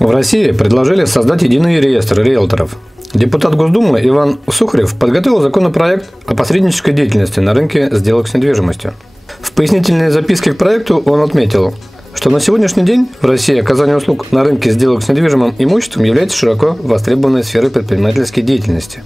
В России предложили создать единый реестр риэлторов. Депутат Госдумы Иван Сухарев подготовил законопроект о посреднической деятельности на рынке сделок с недвижимостью. В пояснительной записке к проекту он отметил, что на сегодняшний день в России оказание услуг на рынке сделок с недвижимым имуществом является широко востребованной сферой предпринимательской деятельности.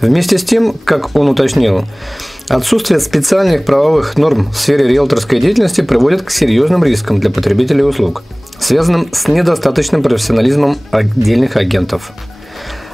Вместе с тем, как он уточнил, отсутствие специальных правовых норм в сфере риэлторской деятельности приводит к серьезным рискам для потребителей услуг – связанным с недостаточным профессионализмом отдельных агентов,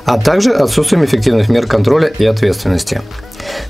а также отсутствием эффективных мер контроля и ответственности.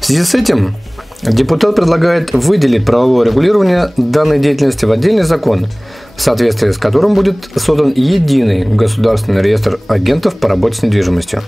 В связи с этим депутат предлагает выделить правовое регулирование данной деятельности в отдельный закон, в соответствии с которым будет создан единый государственный реестр агентов по работе с недвижимостью.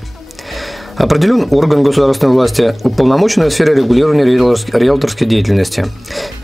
Определен орган государственной власти, уполномоченный в сфере регулирования риэлторской деятельности.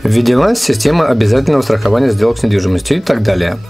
Введена система обязательного страхования сделок с недвижимостью и так далее –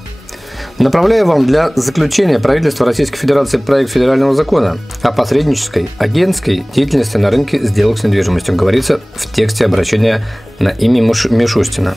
Направляю вам для заключения правительства Российской Федерации проект федерального закона о посреднической агентской деятельности на рынке сделок с недвижимостью, говорится в тексте обращения на имя Мишустина.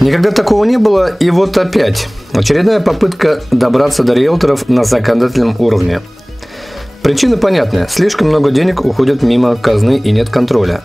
Никогда такого не было, и вот опять. Очередная попытка добраться до риэлторов на законодательном уровне. Причина понятная. Слишком много денег уходит мимо казны и нет контроля.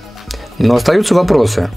Но остаются вопросы.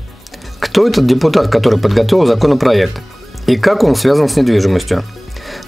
Кто этот депутат, который подготовил законопроект? И как он связан с недвижимостью.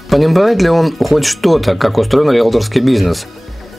Понимает ли он хоть что-то, как устроен риэлторский бизнес?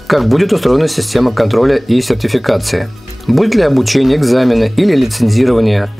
Как будет устроена система контроля и сертификации? Будет ли обучение, экзамены или лицензирование?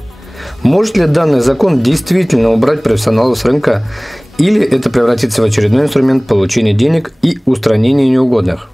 Может ли данный закон действительно убрать профессионалов с рынка или это превратится в очередной инструмент получения денег и устранения неугодных?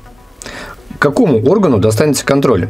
Какому органу достанется контроль?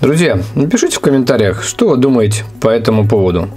Друзья, напишите в комментариях, что вы думаете по этому поводу.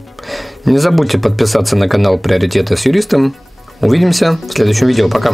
Не забудьте подписаться на канал Приоритеты с юристом. Увидимся в следующем видео. Пока.